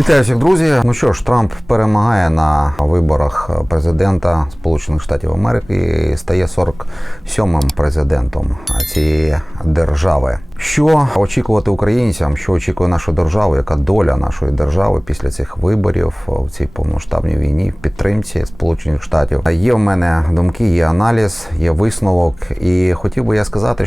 Вітаю всіх, друзі. Ну що ж, Трамп перемагає на виборах президента Сполучених Штатів Америки і стає 47-м президентом цієї держави. Що очікувати українцям? Що очікує нашу державу? Яка доля нашої держави після цих виборів в цій повноштабній війні в підтримці Сполучених Штатів? Є в мене думки, є аналіз, є висновок. І хотів би я сказати,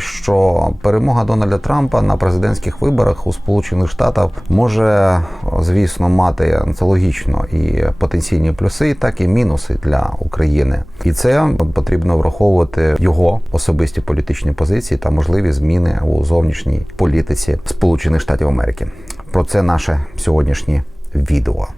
що перемога Дональда Трампа на президентських виборах у Сполучених Штатах може, звісно, мати це логічно і потенційні плюси, так і мінуси для України. І це потрібно враховувати його особисті політичні позиції та можливі зміни у зовнішній політиці Сполучених Штатів Америки. Про це наше сьогоднішнє відео.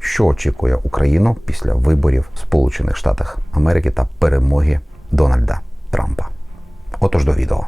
Що очікує Україну після виборів в Сполучених Штатах Америки та перемоги Дональда Трампа? Отож до відео.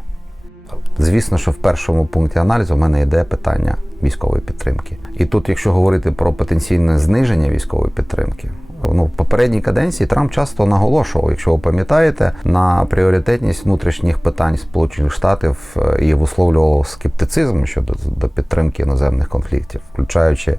Звісно, що в першому пункті аналізу в мене йде питання військової підтримки. І тут, якщо говорити про потенційне зниження військової підтримки, ну в попередній каденції Трамп часто наголошував, якщо ви пам'ятаєте, на пріоритетність внутрішніх питань Сполучених Штатів е, і висловлював скептицизм щодо до підтримки іноземних конфліктів, включаючи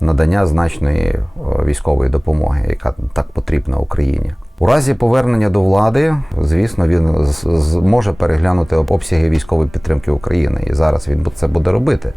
надання значної е, військової допомоги, яка так потрібна Україні. У разі повернення до влади, звісно, він зможе переглянути обсяги військової підтримки України, і зараз він це буде робити.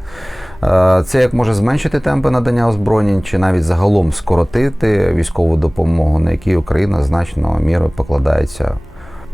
Е, Це як може зменшити темпи надання озброєнь, чи навіть загалом скоротити військову допомогу, на якій Україна значно мірою покладається.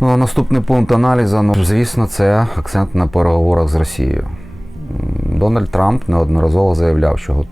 Ну, а наступний пункт аналізу, ну, звісно, це акцент на переговорах з Росією. Дональд Трамп неодноразово заявляв, що,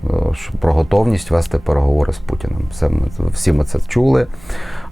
про готовність вести переговори з Путіним. Все ми, всі ми це чули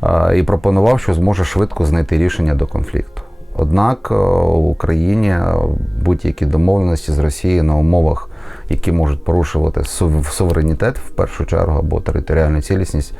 е, і пропонував, що зможе швидко знайти рішення до конфлікту. Однак е, в Україні е, будь-які домовленості з Росією на умовах, які можуть порушувати суверенітет в першу чергу або територіальну цілісність,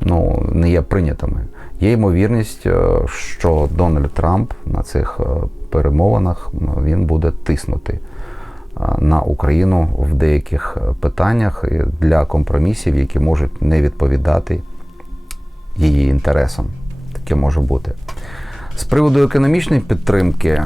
ну не є прийнятими. Є ймовірність, е, що Дональд Трамп на цих е, перемовинах ну, він буде тиснути е, на Україну в деяких е, питаннях для компромісів, які можуть не відповідати її інтересам. Таке може бути. З приводу економічної підтримки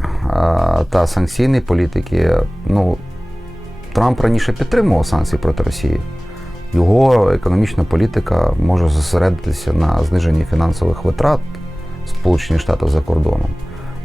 та санкційної політики, ну Трамп раніше підтримував санкції проти Росії. Його економічна політика може зосередитися на зниженні фінансових витрат Сполучених Штатів за кордоном.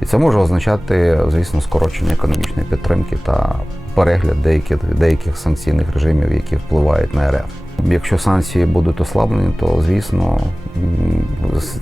І це може означати, звісно, скорочення економічної підтримки та перегляд деяких, деяких санкційних режимів, які впливають на РФ. Якщо санкції будуть ослаблені, то звісно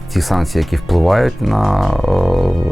ті санкції, які впливають на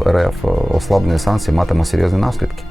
е, РФ, ослаблені санкції матимуть серйозні наслідки,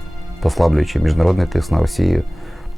послаблюючи міжнародний тиск на Росію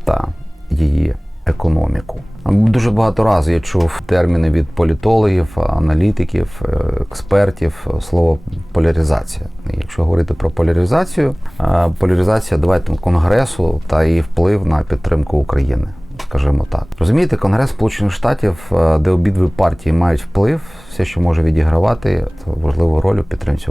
та її економіку. Дуже багато разів я чув терміни від політологів, аналітиків, е, експертів, е, слово поляризація. Якщо говорити про поляризацію, е, поляризація давайте Конгресу та її вплив на підтримку України. Скажімо так, розумієте, Конгрес Сполучених Штатів, де обидві партії мають вплив, все, що може відігравати важливу роль у підтримці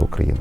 України.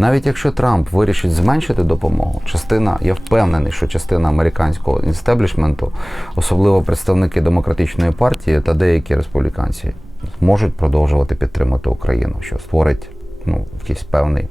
Навіть якщо Трамп вирішить зменшити допомогу, частина, я впевнений, що частина американського інстеблішменту, особливо представники демократичної партії та деякі республіканці, можуть продовжувати підтримати Україну, що створить ну, якийсь певний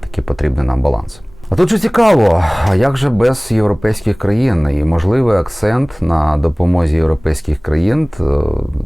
такий потрібний нам баланс. А тут же цікаво, як же без європейських країн? І можливий акцент на допомозі європейських країн. е,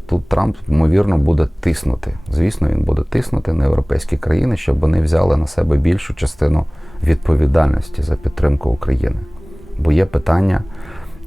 Тут Трамп, ймовірно, буде тиснути. Звісно, він буде тиснути на європейські країни, щоб вони взяли на себе більшу частину відповідальності за підтримку України. Бо є питання,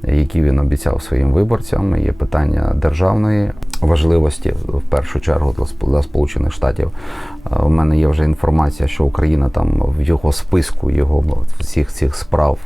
які він обіцяв своїм виборцям, є питання державної важливості в першу чергу для Сполучених Штатів. Е, У мене є вже інформація, що Україна там в його списку його всіх цих справ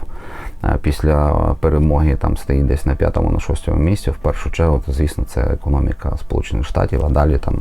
е, після перемоги там стоїть десь на п'ятому, на шостому місці. В першу чергу, то звісно, це економіка Сполучених Штатів, а далі там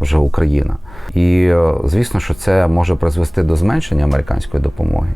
вже Україна. І е, звісно, що це може призвести до зменшення американської допомоги.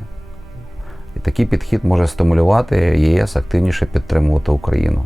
І такий підхід може стимулювати ЄС активніше підтримувати Україну, е,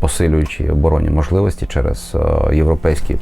посилюючи оборонні можливості через е, європейські е,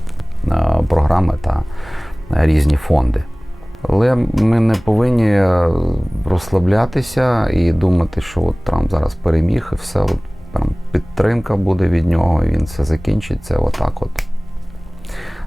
програми та е, різні фонди. Але ми не повинні е, розслаблятися і думати, що от Трамп зараз переміг, і все от прям підтримка буде від нього, і він все закінчить. Це отак от.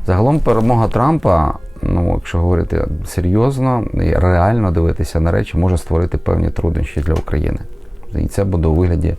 Загалом перемога Трампа, ну, якщо говорити серйозно і реально дивитися на речі, може створити певні труднощі для України. І це буде у вигляді,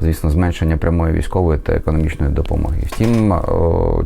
звісно, зменшення прямої військової та економічної допомоги. Втім, е,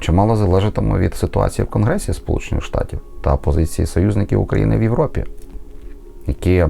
чимало залежатиме від ситуації в Конгресі Сполучених Штатів та позиції союзників України в Європі, які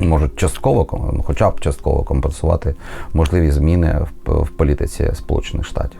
можуть частково, ну, хоча б частково компенсувати можливі зміни в, політиці Сполучених Штатів.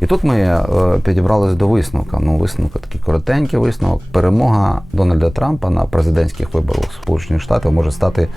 І тут ми е, підібрались до висновка. Ну, висновок такий коротенький висновок. Перемога Дональда Трампа на президентських виборах Сполучених Штатів може стати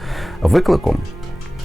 викликом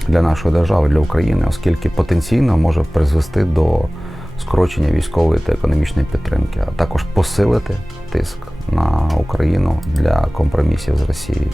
для нашої держави, для України, оскільки потенційно може призвести до скорочення військової та економічної підтримки, а також посилити тиск на Україну для компромісів з Росією.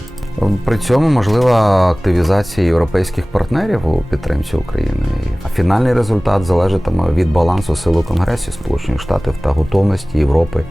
При цьому можлива активізація європейських партнерів у підтримці України. А фінальний результат залежатиме від балансу сил у Конгресі Сполучених Штатів та готовності Європи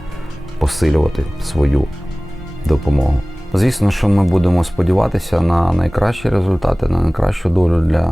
посилювати свою допомогу. Звісно, що ми будемо сподіватися на найкращі результати, на найкращу долю для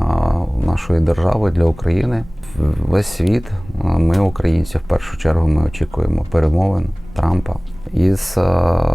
нашої держави, для України. Весь світ, ми, українці, в першу чергу, ми очікуємо перемовин Трампа із е,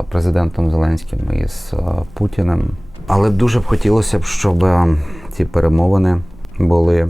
президентом Зеленським, із е, Путіним. Але дуже б хотілося б, щоб е, ці перемовини були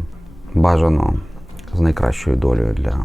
бажано з найкращою долею для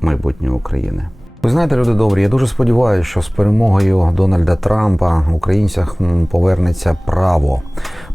майбутньої України. Ви знаєте, люди добрі, я дуже сподіваюся, що з перемогою Дональда Трампа українцям повернеться право,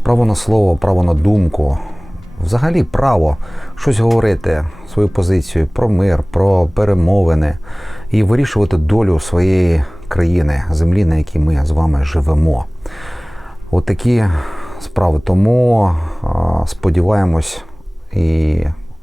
право на слово, право на думку, взагалі право щось говорити, свою позицію про мир, про перемовини і вирішувати долю своєї країни, землі, на якій ми з вами живемо. От такі справи. Тому сподіваємось, і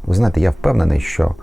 ви знаєте, я впевнений, що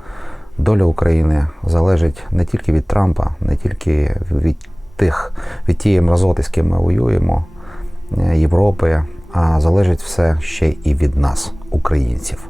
доля України залежить не тільки від Трампа, не тільки від тих, від тієї мразоти, з ким ми воюємо, е, Європи, а залежить все ще і від нас, українців.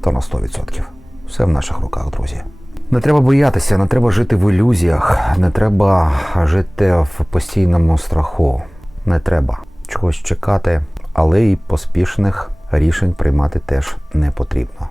То на 100%. Все в наших руках, друзі. Не треба боятися, не треба жити в ілюзіях, не треба жити в постійному страху. Не треба чогось чекати, але й поспішних рішень приймати теж не потрібно.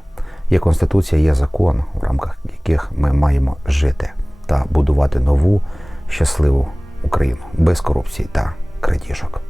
Є конституція, є закон, в рамках яких ми маємо жити та будувати нову щасливу Україну без корупції та крадіжок.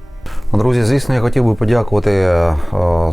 Ну, Друзі, звісно, я хотів би подякувати е,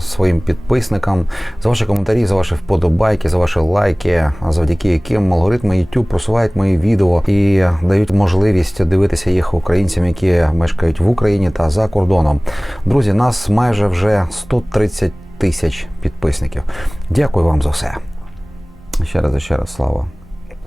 своїм підписникам за ваші коментарі, за ваші вподобайки, за ваші лайки, завдяки яким алгоритми YouTube просувають мої відео і дають можливість дивитися їх українцям, які мешкають в Україні та за кордоном. Друзі, нас майже вже 130 тисяч підписників. Дякую вам за все. Ще раз і ще раз слава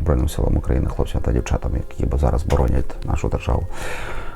Збройним силам України, хлопцям та дівчатам, які зараз боронять нашу державу.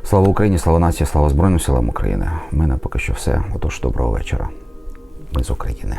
Слава Україні, слава нації, слава Збройним силам України. У мене поки що все. Отож, доброго вечора. Ми з України.